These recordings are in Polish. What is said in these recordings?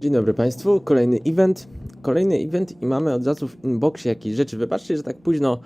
Dzień dobry Państwu, kolejny event. Kolejny event i mamy od razu w inboxie jakieś rzeczy. Wybaczcie, że tak późno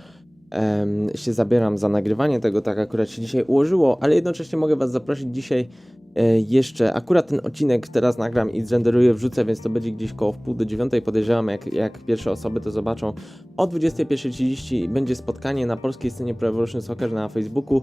em, się zabieram za nagrywanie tego, tak akurat się dzisiaj ułożyło, ale jednocześnie mogę Was zaprosić dzisiaj e, jeszcze, akurat ten odcinek teraz nagram i zrenderuję, wrzucę, więc to będzie gdzieś koło wpół do dziewiątej, podejrzewam, jak, jak pierwsze osoby to zobaczą. O 21.30 będzie spotkanie na polskiej scenie Pro Evolution Soccer na Facebooku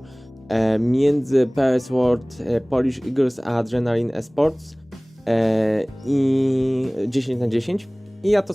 e, między PS World, e, Polish Eagles a Adrenaline Esports i 10 na 10. I ja to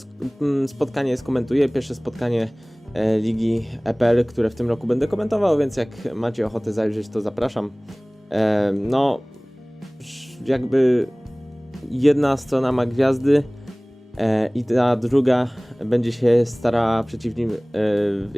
spotkanie skomentuję. Pierwsze spotkanie e, Ligi EPL, które w tym roku będę komentował, więc jak macie ochotę zajrzeć, to zapraszam. E, no, jakby jedna strona ma gwiazdy e, i ta druga będzie się starała przeciw nim e,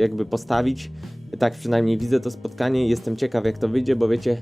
jakby postawić. Tak przynajmniej widzę to spotkanie. Jestem ciekaw, jak to wyjdzie, bo wiecie,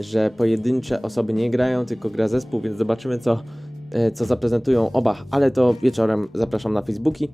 że pojedyncze osoby nie grają, tylko gra zespół, więc zobaczymy, co, e, co zaprezentują oba. Ale to wieczorem zapraszam na Facebooki.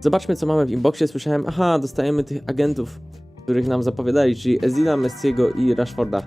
Zobaczmy, co mamy w inboxie. Słyszałem, aha, dostajemy tych agentów, których nam zapowiadali, czyli Ezila, Messiego i Rashforda.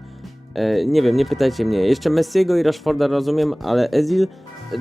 E, nie wiem, nie pytajcie mnie. Jeszcze Messiego i Rashforda rozumiem, ale Ezil,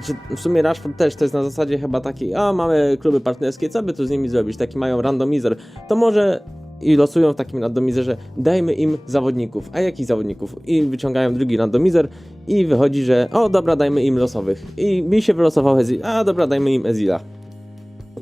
czy w sumie Rashford też, to jest na zasadzie chyba taki, a mamy kluby partnerskie, co by tu z nimi zrobić? Taki mają randomizer. To może i losują w takim randomizerze, dajmy im zawodników. A jakich zawodników? I wyciągają drugi randomizer i wychodzi, że o dobra, dajmy im losowych. I mi się wylosował Ezil, a dobra, dajmy im Ezila.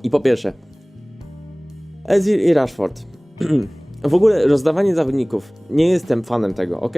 I po pierwsze, Ezil i Rashford. w ogóle rozdawanie zawodników, nie jestem fanem tego, ok?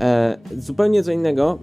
E, zupełnie co innego,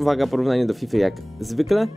uwaga, porównanie do FIFA jak zwykle,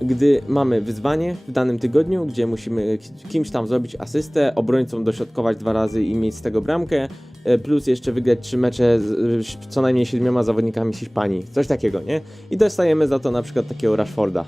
gdy mamy wyzwanie w danym tygodniu, gdzie musimy kimś tam zrobić asystę, obrońcą dośrodkować dwa razy i mieć z tego bramkę, e, plus jeszcze wygrać trzy mecze z co najmniej siedmioma zawodnikami z Hiszpanii, coś takiego, nie? I dostajemy za to na przykład takiego Rashforda.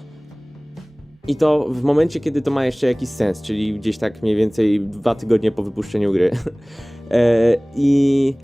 I to w momencie, kiedy to ma jeszcze jakiś sens, czyli gdzieś tak mniej więcej dwa tygodnie po wypuszczeniu gry. e, I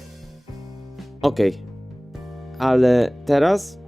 okej. Ale teraz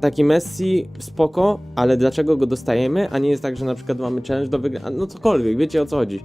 taki Messi spoko, ale dlaczego go dostajemy, a nie jest tak, że na przykład mamy challenge do wygrania, no cokolwiek, wiecie o co chodzi.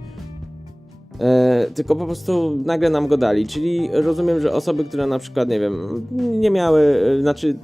E, tylko po prostu nagle nam go dali, czyli rozumiem, że osoby, które na przykład, nie wiem, nie miały, e, znaczy,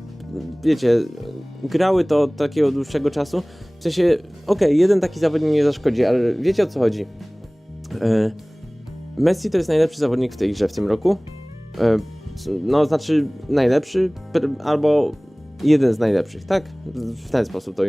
wiecie, grały to od takiego dłuższego czasu, w sensie, okej, jeden taki zawodnik nie zaszkodzi, ale wiecie o co chodzi. E, Messi to jest najlepszy zawodnik w tej grze w tym roku. E, no, znaczy najlepszy, albo jeden z najlepszych, tak? W ten sposób to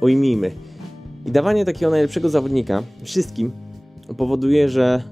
ujmijmy. I dawanie takiego najlepszego zawodnika wszystkim powoduje, że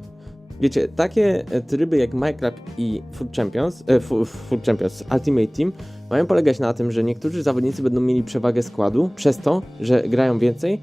wiecie, takie tryby jak Minecraft i Food Champions, e, Food Champions Ultimate Team mają polegać na tym, że niektórzy zawodnicy będą mieli przewagę składu przez to, że grają więcej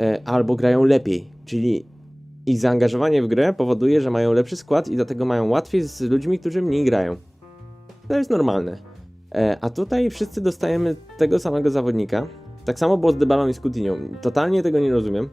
e, albo grają lepiej, czyli ich zaangażowanie w grę powoduje, że mają lepszy skład i dlatego mają łatwiej z ludźmi, którzy mniej grają. To jest normalne. E, a tutaj wszyscy dostajemy tego samego zawodnika. Tak samo było z Dybalą i z Coutinho. Totalnie tego nie rozumiem.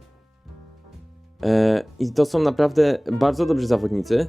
E, I to są naprawdę bardzo dobrzy zawodnicy.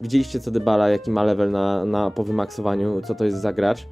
Widzieliście co Dybala, jaki ma level na, na po wymaksowaniu, co to jest za gracz.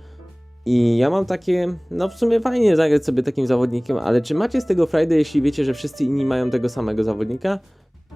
I ja mam takie, no w sumie fajnie zagrać sobie takim zawodnikiem, ale czy macie z tego Friday, jeśli wiecie, że wszyscy inni mają tego samego zawodnika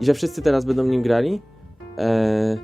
i że wszyscy teraz będą nim grali? Eee,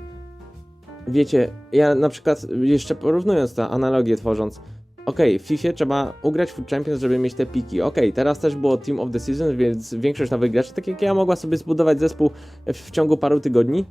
wiecie, ja na przykład jeszcze porównując to, analogię tworząc, okej, w FIFA trzeba ugrać Food Champions, żeby mieć te piki. Okej, teraz też było Team of the Season, więc większość nowych graczy, tak jak ja, mogła sobie zbudować zespół w, w ciągu paru tygodni,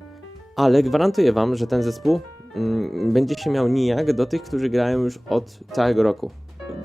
ale gwarantuję wam, że ten zespół mm, będzie się miał nijak do tych, którzy grają już od całego roku.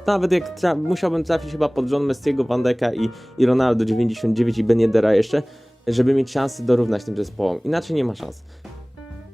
Nawet jak tra- musiałbym trafić chyba pod rząd Messiego, Van Dijk'a i, i Ronaldo 99 i Ben Yedera jeszcze, żeby mieć szansę dorównać tym zespołom. Inaczej nie ma szans.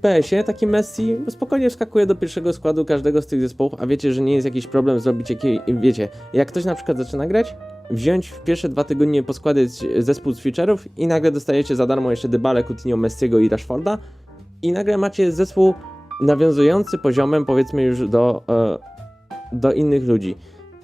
PS-ie taki Messi spokojnie wskakuje do pierwszego składu każdego z tych zespołów, a wiecie, że nie jest jakiś problem zrobić jakiej, wiecie, jak ktoś na przykład zaczyna grać, wziąć w pierwsze dwa tygodnie poskładać zespół z feature'ów i nagle dostajecie za darmo jeszcze Dybale, Coutinho, Messiego i Rashforda i nagle macie zespół nawiązujący poziomem powiedzmy już do, e, do innych ludzi.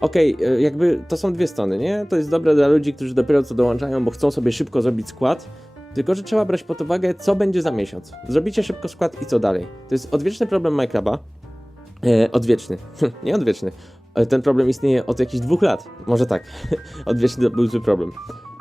Okej, e, jakby to są dwie strony, nie? To jest dobre dla ludzi, którzy dopiero co dołączają, bo chcą sobie szybko zrobić skład, tylko że trzeba brać pod uwagę, co będzie za miesiąc. Zrobicie szybko skład i co dalej. To jest odwieczny problem Minecrafta. E, odwieczny, nie odwieczny. E, Ten problem istnieje od jakichś dwóch lat. Może tak. Odwieczny to był zły problem.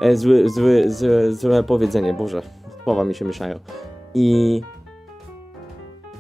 E, zły, zły, zły, złe powiedzenie, Boże. Słowa mi się mieszają. I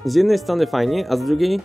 z jednej strony fajnie, a z drugiej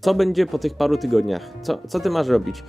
co będzie po tych paru tygodniach? Co, co ty masz robić?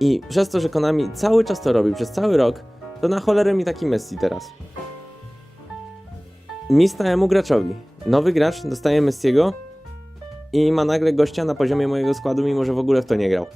I przez to, że Konami cały czas to robi, przez cały rok, to na cholerę mi taki Messi teraz. Mi stałemu graczowi. Nowy gracz dostaje Messiego i ma nagle gościa na poziomie mojego składu, mimo że w ogóle w to nie grał.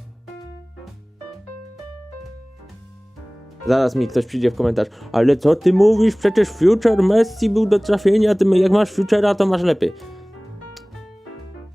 Zaraz mi ktoś przyjdzie w komentarz, ale co ty mówisz? Przecież Future Messi był do trafienia, ty jak masz Future'a, to masz lepiej.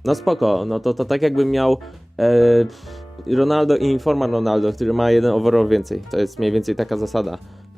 No spoko, no to, to tak jakbym miał e, Ronaldo i Informa Ronaldo, który ma jeden overall więcej. To jest mniej więcej taka zasada.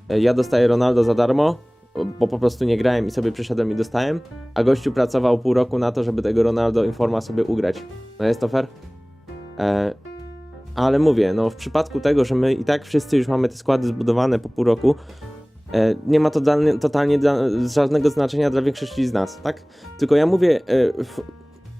E, ja dostaję Ronaldo za darmo, bo po prostu nie grałem i sobie przyszedłem i dostałem, a gościu pracował pół roku na to, żeby tego Ronaldo Informa sobie ugrać. No jest to fair? E, ale mówię, no w przypadku tego, że my i tak wszyscy już mamy te składy zbudowane po pół roku, e, nie ma to totalnie, totalnie dla, żadnego znaczenia dla większości z nas, tak? Tylko ja mówię e, w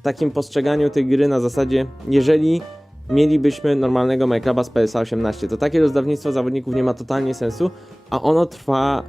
takim postrzeganiu tej gry na zasadzie, jeżeli mielibyśmy normalnego MyCluba z PSA 18, to takie rozdawnictwo zawodników nie ma totalnie sensu, a ono trwa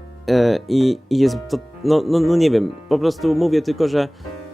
i, i jest to, no, no, no nie wiem, po prostu mówię tylko, że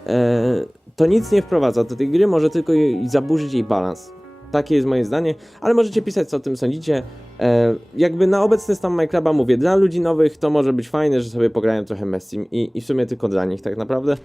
e, to nic nie wprowadza do tej gry, może tylko jej, zaburzyć jej balans. Takie jest moje zdanie, ale możecie pisać, co o tym sądzicie. E, jakby na obecny stan MyCluba mówię, dla ludzi nowych to może być fajne, że sobie pograją trochę Messi i, i w sumie tylko dla nich tak naprawdę.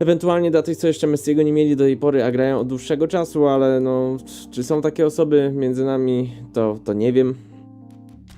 Ewentualnie dla tych, co jeszcze Messiego nie mieli do tej pory, a grają od dłuższego czasu, ale no, czy są takie osoby między nami, to, to nie wiem.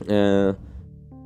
E,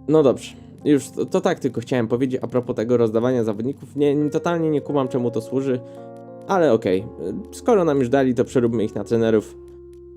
no dobrze. Już to, to tak tylko chciałem powiedzieć a propos tego rozdawania zawodników. Nie, nie, totalnie nie kumam czemu to służy, ale okej. E, Skoro nam już dali, to przeróbmy ich na trenerów.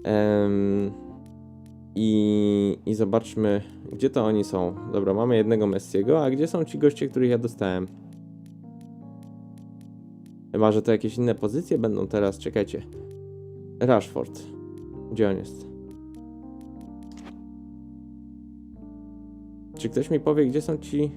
Em, i, I zobaczmy, gdzie to oni są. Dobra, mamy jednego Messiego, a gdzie są ci goście, których ja dostałem? Chyba, że to jakieś inne pozycje będą teraz, czekajcie. Rashford. Gdzie on jest? Czy ktoś mi powie, gdzie są ci...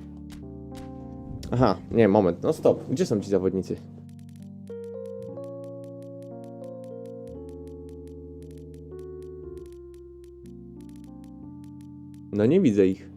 Aha, nie, moment, no stop. Gdzie są ci zawodnicy? No nie widzę ich.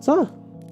Co?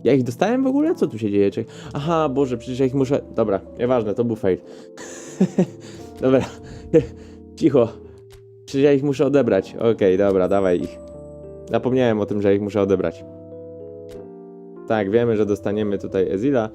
Ja ich dostałem w ogóle? Co tu się dzieje? Aha, Boże, przecież ja ich muszę... Dobra, nieważne, to był fail. dobra, cicho. Przecież ja ich muszę odebrać. Okej, dobra, dawaj ich. Zapomniałem o tym, że ich muszę odebrać. Tak, wiemy, że dostaniemy tutaj Ezila.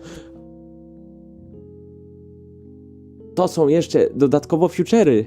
To są jeszcze dodatkowo future'y.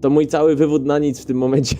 To mój cały wywód na nic w tym momencie.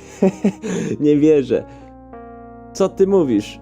Nie wierzę. Co ty mówisz?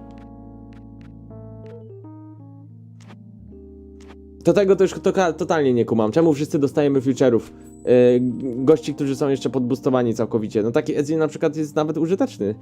To tego to już to, totalnie nie kumam. Czemu wszyscy dostajemy future'ów? Yy, gości, którzy są jeszcze podboostowani całkowicie. No taki Ezreal na przykład jest nawet użyteczny.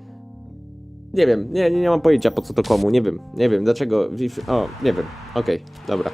Nie wiem, nie, nie, nie mam pojęcia po co to komu, nie wiem, nie wiem dlaczego. O, nie wiem, okej, dobra.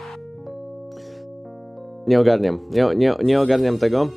Nie ogarniam, nie, nie, nie ogarniam tego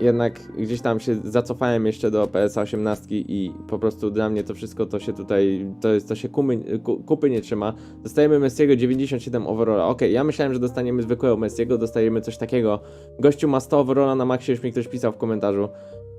jednak gdzieś tam się zacofałem jeszcze do PS 18 i po prostu dla mnie to wszystko to się tutaj, to, jest, to się kumy, ku, kupy nie trzyma. Dostajemy Messiego 97 overalla. Ok, ja myślałem, że dostaniemy zwykłego Messiego, dostajemy coś takiego. Gościu ma 100 overalla na maksie, już mi ktoś pisał w komentarzu.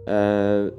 Eee,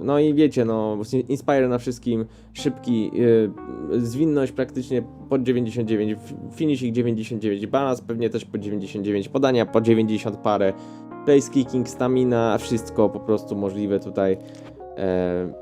no i wiecie, no, Inspire na wszystkim, szybki, yy, zwinność praktycznie pod 99, finishing 99, balans pewnie też po 99, podania po 90 parę, place kicking, stamina, wszystko po prostu możliwe tutaj. E...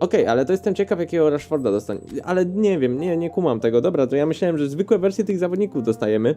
Okej, okay, ale to jestem ciekaw, jakiego Rashforda dostanie. Ale nie wiem, nie, nie kumam tego. Dobra, to ja myślałem, że zwykłe wersje tych zawodników dostajemy.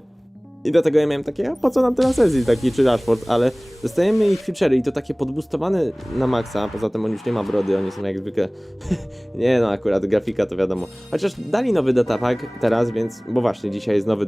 I dlatego ja miałem takie, a po co nam teraz Ezil taki czy Rashford, ale dostajemy ich feature'y i to takie podboostowane na maksa, poza tym on już nie ma brody, oni są jak zwykle, nie no akurat grafika to wiadomo, chociaż dali nowy datapack teraz, więc, bo właśnie dzisiaj jest nowy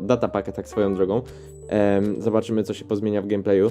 datapack, tak swoją drogą, zobaczymy co się pozmienia w gameplayu,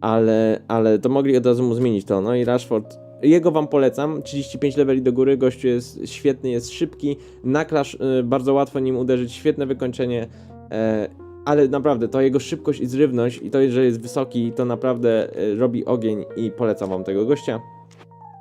ale, ale to mogli od razu mu zmienić to, no i Rashford jego wam polecam, 35 leveli do góry, gościu jest świetny, jest szybki, na clash y, bardzo łatwo nim uderzyć, świetne wykończenie, y, ale naprawdę to jego szybkość i zrywność i to, że jest wysoki, to naprawdę y, robi ogień i polecam wam tego gościa.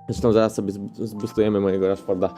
Zresztą zaraz sobie zbustujemy mojego Rashforda.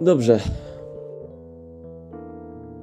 Dobrze.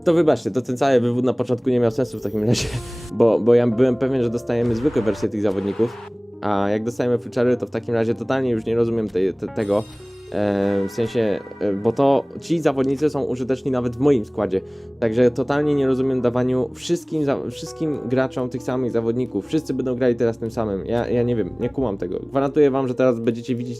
To wybaczcie, to ten cały wywód na początku nie miał sensu w takim razie, bo, bo ja byłem pewien, że dostajemy zwykłe wersje tych zawodników, a jak dostajemy feature'y, to w takim razie totalnie już nie rozumiem te, te, tego, w sensie, e, bo to ci zawodnicy są użyteczni nawet w moim składzie. Także totalnie nie rozumiem dawaniu wszystkim, wszystkim graczom tych samych zawodników. Wszyscy będą grali teraz tym samym. Ja, ja nie wiem, nie kumam tego. Gwarantuję wam, że teraz będziecie widzieć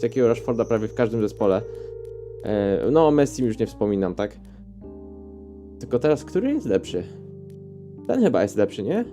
takiego Rashforda prawie w każdym zespole. E, no, o Messi już nie wspominam, tak? Tylko teraz, który jest lepszy? Ten chyba jest lepszy, nie?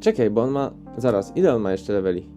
Czekaj, bo on ma. Zaraz, ile on ma jeszcze leveli?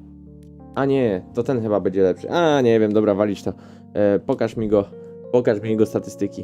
A nie, to ten chyba będzie lepszy. A nie wiem, dobra, walić to. E, pokaż mi go. Pokaż mi jego statystyki.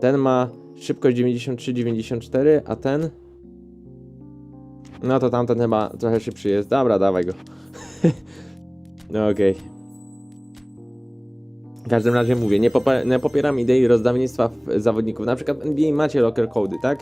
Ten ma szybkość 93-94, a ten. No to tamten chyba trochę szybszy jest. Dobra, dawaj go. no okej. W każdym razie mówię, nie, popa- nie popieram idei rozdawnictwa zawodników. Na przykład NBA macie locker cody, tak?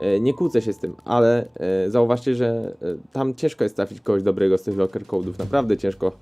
E, Nie kłócę się z tym, ale e, zauważcie, że e, tam ciężko jest trafić kogoś dobrego z tych locker code'ów. Naprawdę ciężko.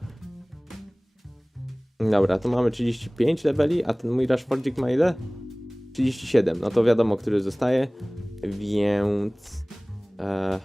Dobra, tu mamy 35 leveli, a ten mój Rashfordzik ma ile? 37. No to wiadomo, który zostaje. Więc... E,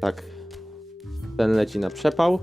tak. Ten leci na przepał.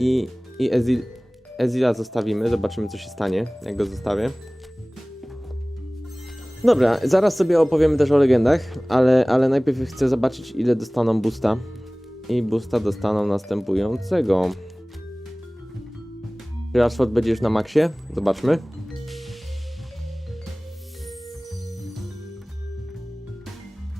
I, i Ezil, Ezila zostawimy. Zobaczymy, co się stanie, jak go zostawię. Dobra, zaraz sobie opowiemy też o legendach, ale, ale najpierw chcę zobaczyć, ile dostaną boosta. I boosta dostaną następującego. Czy Rashford będzie już na maksie? Zobaczmy.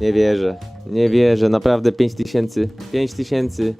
Nie wierzę, nie wierzę, naprawdę 5000, 5000.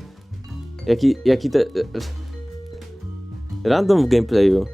Jaki, jaki te... Random w gameplayu,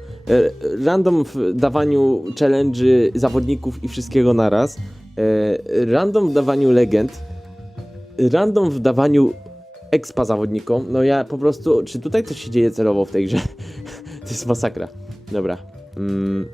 random w dawaniu challenge'y zawodników i wszystkiego naraz, e, random w dawaniu legend, random w dawaniu expa zawodnikom, no ja po prostu, czy tutaj coś się dzieje celowo w tej grze? to jest masakra. Dobra. Mm.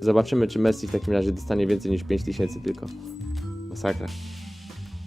Zobaczymy, czy Messi w takim razie dostanie więcej niż 5000 tylko. Masakra.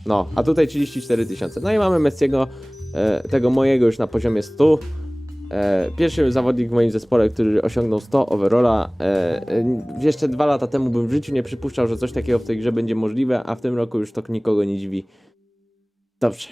No, a tutaj 34 tysiące. No i mamy Messiego, e, tego mojego już na poziomie 100. E, pierwszy zawodnik w moim zespole, który osiągnął 100 overalla. E, e, jeszcze dwa lata temu bym w życiu nie przypuszczał, że coś takiego w tej grze będzie możliwe, a w tym roku już to nikogo nie dziwi. Dobrze.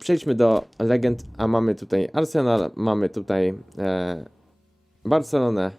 Przejdźmy do legend, a mamy tutaj Arsenal, mamy tutaj e, Barcelonę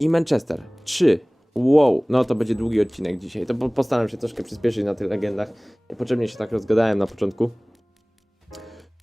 i Manchester. Trzy. Wow, no to będzie długi odcinek dzisiaj. To po- postaram się troszkę przyspieszyć na tych legendach. Niepotrzebnie się tak rozgadałem na początku.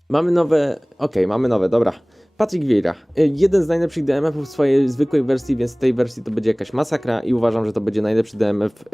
Mamy nowe. Okej, mamy nowe, dobra. Patrick Vieira. Y, Jeden z najlepszych DMF-ów w swojej zwykłej wersji, więc w tej wersji to będzie jakaś masakra i uważam, że to będzie najlepszy DMF e,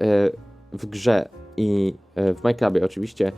w grze i e, w MyClubie oczywiście.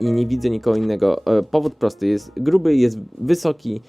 I nie widzę nikogo innego. E, Powód prosty, jest gruby, jest wysoki,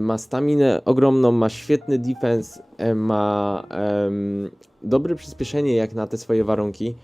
ma staminę ogromną, ma świetny defense, ma em, dobre przyspieszenie jak na te swoje warunki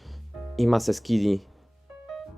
i masę skilli.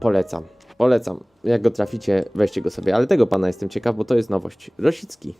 Polecam. Polecam. Jak go traficie, weźcie go sobie. Ale tego pana jestem ciekaw, bo to jest nowość. Rosicki.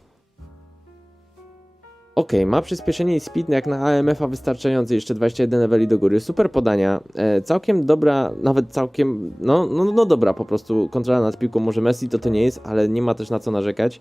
Okej, ma przyspieszenie i speed jak na AMF-a wystarczający, jeszcze 21 leveli do góry, super podania, e, całkiem dobra, nawet całkiem, no, no, no dobra po prostu, kontrola nad piłką, może Messi to to nie jest, ale nie ma też na co narzekać.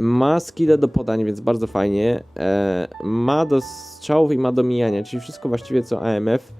Ma skille do podań, więc bardzo fajnie, e, ma do strzałów i ma do mijania, czyli wszystko właściwie co AMF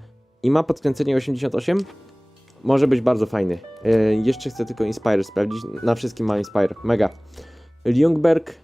i ma podkręcenie 88, może być bardzo fajny. E, jeszcze chcę tylko Inspire sprawdzić, na wszystkim ma Inspire, mega. Ljungberg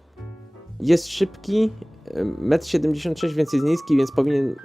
jest szybki, 1,76 m, więc jest niski, więc powinien.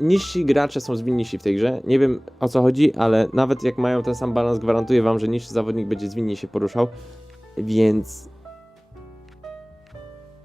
Niżsi gracze są zwinniejsi w tej grze. Nie wiem o co chodzi, ale nawet jak mają ten sam balans, gwarantuję wam, że niższy zawodnik będzie zwinnie się poruszał. Więc.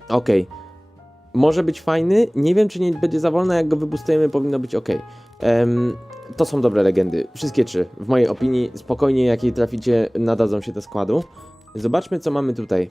Okej. Może być fajny. Nie wiem, czy nie będzie za wolno. Jak go wybustujemy, powinno być ok. Em, to są dobre legendy. Wszystkie trzy. W mojej opinii, spokojnie, jak traficie, nadadzą się do składu. Zobaczmy, co mamy tutaj.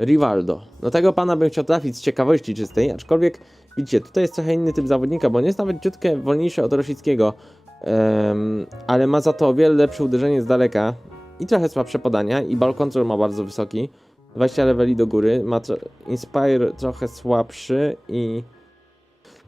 Rivaldo. No tego pana bym chciał trafić z ciekawości czystej, aczkolwiek widzicie, tutaj jest trochę inny typ zawodnika, bo on jest nawet ciutkę wolniejszy od Rosickiego, em, ale ma za to o wiele lepsze uderzenie z daleka i trochę słabsze podania i ball control ma bardzo wysoki, 20 leveli do góry, ma tro Inspire trochę słabszy i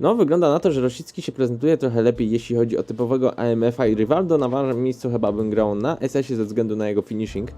no wygląda na to, że Rosicki się prezentuje trochę lepiej jeśli chodzi o typowego AMF-a i Rivaldo na ważnym miejscu chyba bym grał na SS-ie ze względu na jego finishing.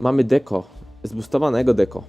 Mamy Deko, zbustowanego Deko.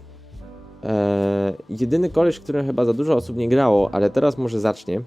Eee, jedyny koleś, którym chyba za dużo osób nie grało, ale teraz może zacznie.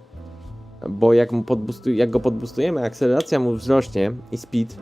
bo jak, mu jak go podbustujemy, akceleracja mu wzrośnie i speed,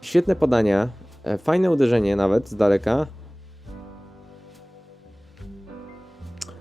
świetne podania, e, fajne uderzenie nawet z daleka,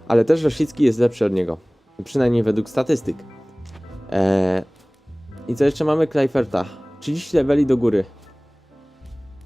ale też Rosicki jest lepszy od niego, przynajmniej według statystyk. E, I co jeszcze mamy? Kleiferta, 30 leveli do góry.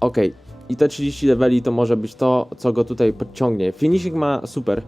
Okej, i te 30 leveli to może być to, co go tutaj podciągnie. Finishing ma super.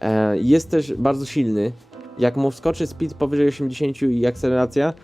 E, jest też bardzo silny. Jak mu wskoczy speed powyżej 80 i akceleracja,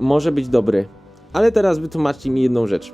może być dobry. Ale teraz wytłumaczcie mi jedną rzecz.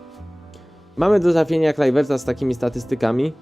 Mamy do trafienia Cliversa z takimi statystykami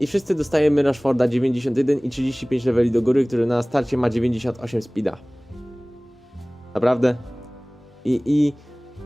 i wszyscy dostajemy Rashforda 91 i 35 leveli do góry, który na starcie ma 98 speeda. Naprawdę? I, I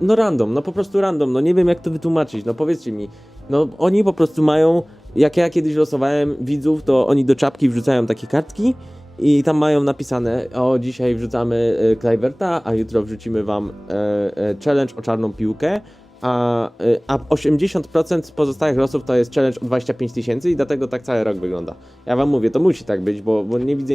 no random, no po prostu random, no nie wiem jak to wytłumaczyć, no powiedzcie mi. No oni po prostu mają, jak ja kiedyś losowałem widzów, to oni do czapki wrzucają takie kartki i tam mają napisane, o dzisiaj wrzucamy e, Cliverta, a jutro wrzucimy wam e, e, challenge o czarną piłkę, a, e, a 80% z pozostałych losów to jest challenge o 25 tysięcy i dlatego tak cały rok wygląda. Ja wam mówię, to musi tak być, bo, bo nie widzę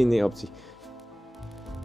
innej opcji.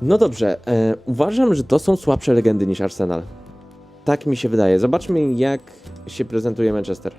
No dobrze, e, uważam, że to są słabsze legendy niż Arsenal. Tak mi się wydaje. Zobaczmy, jak się prezentuje Manchester.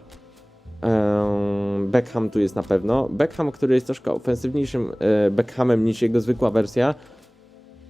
Ehm, Beckham tu jest na pewno. Beckham, który jest troszkę ofensywniejszym e, Beckhamem niż jego zwykła wersja,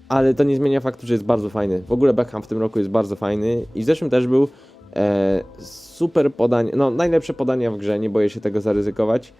ale to nie zmienia faktu, że jest bardzo fajny. W ogóle Beckham w tym roku jest bardzo fajny i w zeszłym też był e, super podanie, no najlepsze podania w grze, nie boję się tego zaryzykować.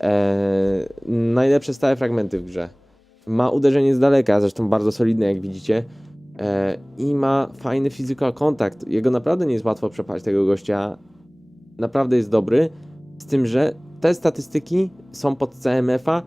E, najlepsze stałe fragmenty w grze. Ma uderzenie z daleka, zresztą bardzo solidne, jak widzicie. E, I ma fajny physical contact. Jego naprawdę nie jest łatwo przepaść tego gościa. Naprawdę jest dobry. Z tym, że te statystyki są pod CMF-a.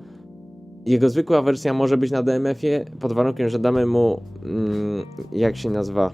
Jego zwykła wersja może być na DMF-ie pod warunkiem, że damy mu mm, jak się nazywa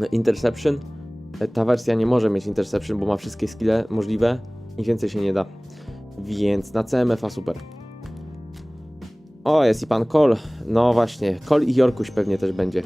No, interception. Ta wersja nie może mieć interception, bo ma wszystkie skille możliwe i więcej się nie da. Więc na CMF-a super. O, jest i pan Kol. No właśnie, Kol i Jorkuś pewnie też będzie.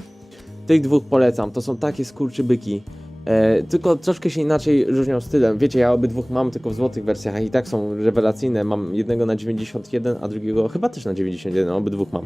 Tych dwóch polecam, to są takie skurczybyki. E, tylko troszkę się inaczej różnią stylem. Wiecie, ja obydwóch mam tylko w złotych wersjach i tak są rewelacyjne. Mam jednego na 91, a drugiego chyba też na 91, obydwóch mam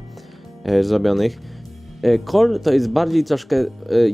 e, zrobionych. E, Kol to jest bardziej troszkę. E,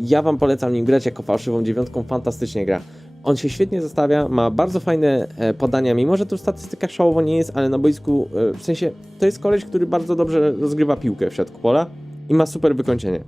ja wam polecam nim grać jako fałszywą dziewiątką, fantastycznie gra. On się świetnie zostawia, ma bardzo fajne e, podania, mimo że tu w statystykach szałowo nie jest, ale na boisku, w sensie, to jest koleś, który bardzo dobrze rozgrywa piłkę w środku pola i ma super wykończenie.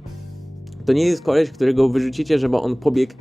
To nie jest koleś, którego wyrzucicie, żeby on pobiegł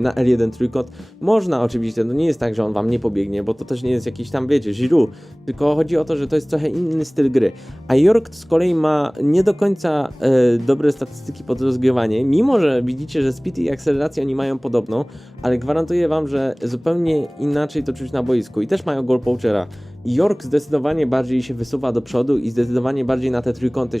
na L1 trójkąt. Można oczywiście, to nie jest tak, że on wam nie pobiegnie, bo to też nie jest jakiś tam, wiecie, Giroud, tylko chodzi o to, że to jest trochę inny styl gry. A York z kolei ma nie do końca e, dobre statystyki pod rozgrywanie, mimo że widzicie, że speed i akceleracja oni mają podobną, ale gwarantuję wam, że zupełnie inaczej to czuć na boisku i też mają goal poachera. York zdecydowanie bardziej się wysuwa do przodu i zdecydowanie bardziej na te trójkąty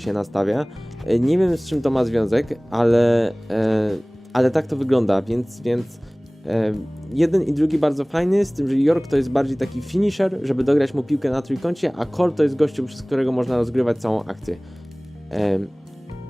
się nastawia. E, Nie wiem z czym to ma związek, ale, e, ale tak to wygląda, więc, więc e, jeden i drugi bardzo fajny, z tym, że York to jest bardziej taki finisher, żeby dograć mu piłkę na trójkącie, a Cole to jest gościu, przez którego można rozgrywać całą akcję. E,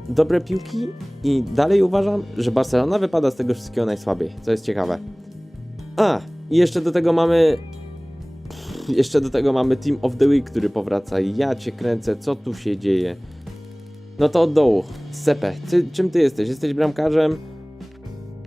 dobre piłki i dalej uważam, że Barcelona wypada z tego wszystkiego najsłabiej, co jest ciekawe. A, i jeszcze do tego mamy jeszcze do tego mamy Team of the Week, który powraca. Ja cię kręcę, co tu się dzieje? No to od dołu. Sepe, ty, czym ty jesteś? Jesteś bramkarzem?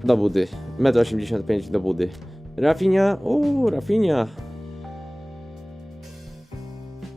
Do budy. 1,85 m do budy. Rafinia? Uuu, Rafinia.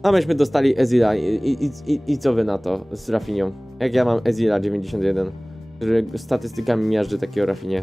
A myśmy dostali Ezila i, i, i, i co wy na to z Rafinią? Jak ja mam Ezila 91, który statystykami miażdży takiego Rafinie.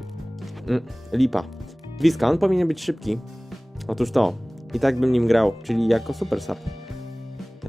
Mm, lipa. Wiska, on powinien być szybki. Otóż to. I tak bym nim grał, czyli jako super sub.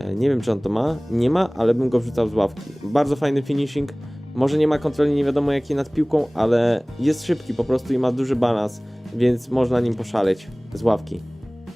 E, Nie wiem, czy on to ma. Nie ma, ale bym go wrzucał z ławki. Bardzo fajny finishing. Może nie ma kontroli nie wiadomo jakiej nad piłką, ale jest szybki po prostu i ma duży balans, więc można nim poszaleć z ławki.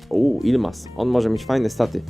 Uuu, Ilmas. On może mieć fajne staty.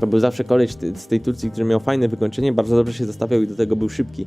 To był zawsze koleś z tej Turcji, który miał fajne wykończenie, bardzo dobrze się zastawiał i do tego był szybki.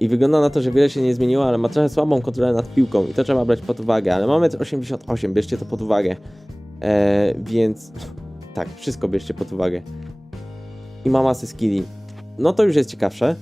I wygląda na to, że wiele się nie zmieniło, ale ma trochę słabą kontrolę nad piłką i to trzeba brać pod uwagę. Ale mamy 88, bierzcie to pod uwagę. E, więc tak, wszystko bierzcie pod uwagę. I ma masę skilli. No to już jest ciekawsze.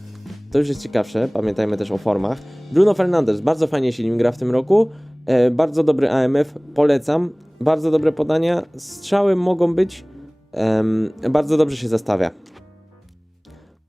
To już jest ciekawsze. Pamiętajmy też o formach. Bruno Fernandes, bardzo fajnie się nim gra w tym roku. E, bardzo dobry AMF, polecam. Bardzo dobre podania. Strzały mogą być. Em, bardzo dobrze się zastawia.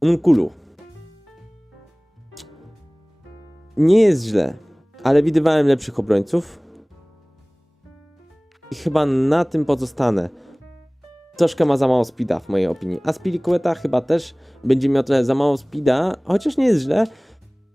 Unkulu. nie jest źle, ale widywałem lepszych obrońców. I chyba na tym pozostanę. Troszkę ma za mało speeda w mojej opinii. A Spilicueta chyba też będzie miał trochę za mało speeda, chociaż nie jest źle,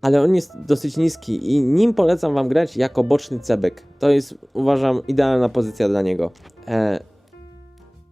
ale on jest dosyć niski i nim polecam wam grać jako boczny cebek. To jest, uważam, idealna pozycja dla niego. E,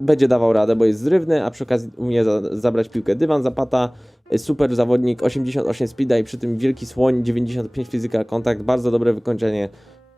będzie dawał radę, bo jest zrywny, a przy okazji umie za, zabrać piłkę. Dywan Zapata, e, super zawodnik, 88 speeda i przy tym wielki słoń, 95 physical contact, bardzo dobre wykończenie.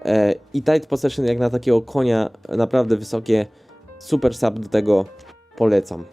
E, I tight possession jak na takiego konia, naprawdę wysokie. Super sub do tego polecam.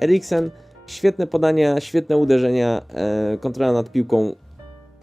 Eriksen, świetne podania, świetne uderzenia, e, kontrola nad piłką.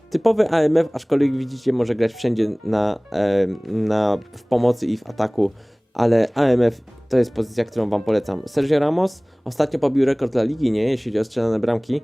Typowy AMF, aczkolwiek widzicie, może grać wszędzie na, e, na, w pomocy i w ataku, ale AMF to jest pozycja, którą Wam polecam. Sergio Ramos ostatnio pobił rekord La Ligi, nie? Jeśli chodzi o strzelane bramki.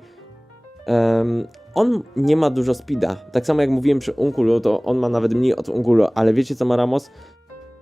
Em, on nie ma dużo speeda. Tak samo jak mówiłem przy Unkulu, to on ma nawet mniej od Unkulu, ale wiecie co ma Ramos?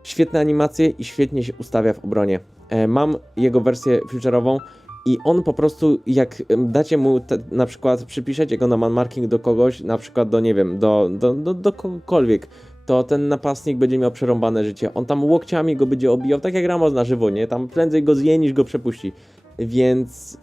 Świetne animacje i świetnie się ustawia w obronie. E, mam jego wersję future'ową i on po prostu, jak em, dacie mu te, na przykład, przypiszecie go na man marking do kogoś, na przykład do, nie wiem, do, do, do, do kogokolwiek, to ten napastnik będzie miał przerąbane życie. On tam łokciami go będzie obijał, tak jak Ramos na żywo, nie? Tam prędzej go zje niż go przepuści. Więc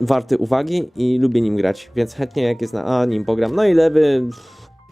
warty uwagi i lubię nim grać, więc chętnie jak jest na A, nim pogram. No i lewy,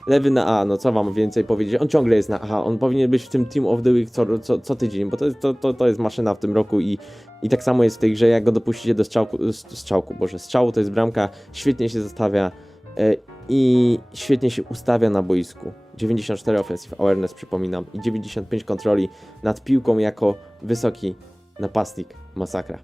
lewy na A, no co wam więcej powiedzieć, on ciągle jest na A, on powinien być w tym Team of the Week co, co, co tydzień, bo to, jest- to, to, to jest maszyna w tym roku i, i tak samo jest w tej grze, jak go dopuścicie do strzałku, strzałku, boże, strzału to jest bramka, świetnie się zostawia e, i świetnie się ustawia na boisku. 94 offensive awareness, przypominam, i 95 kontroli nad piłką jako wysoki napastnik, masakra.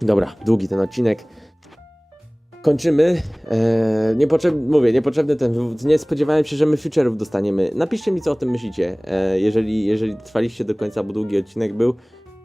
Dobra, długi ten odcinek. Kończymy. Eee, niepotrzebny, mówię, niepotrzebny ten wywód. Nie spodziewałem się, że my future'ów dostaniemy. Napiszcie mi, co o tym myślicie, eee, jeżeli, jeżeli trwaliście do końca, bo długi odcinek był.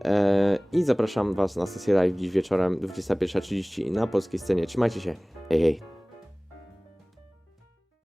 Eee, I zapraszam Was na sesję live dziś wieczorem 21.30 na polskiej scenie. Trzymajcie się. Hej, hej.